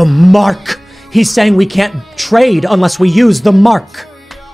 the mark. He's saying we can't trade unless we use the mark.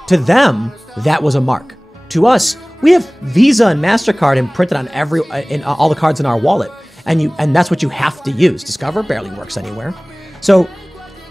To them, that was a mark. To us, we have Visa and Mastercard imprinted on every uh, in uh, all the cards in our wallet, and you and that's what you have to use. Discover barely works anywhere. So,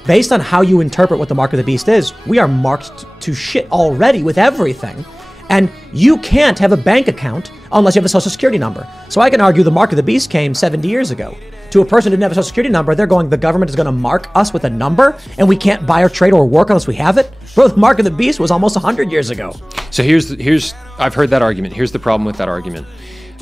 based on how you interpret what the mark of the beast is, we are marked to shit already with everything. And you can't have a bank account unless you have a social security number. So I can argue the mark of the beast came 70 years ago. To a person who didn't have a social security number, they're going, the government is going to mark us with a number and we can't buy or trade or work unless we have it. Bro, the mark of the beast was almost 100 years ago. So here's the, here's I've heard that argument. Here's the problem with that argument.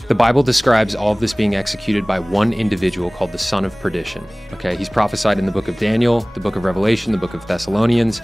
The Bible describes all of this being executed by one individual called the son of perdition. Okay, he's prophesied in the book of Daniel, the book of Revelation, the book of Thessalonians.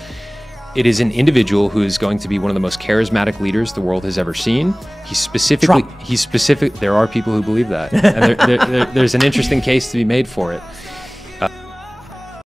It is an individual who is going to be one of the most charismatic leaders the world has ever seen. He's specifically Trump. he's specific. There are people who believe that, and there, there, there, there's an interesting case to be made for it.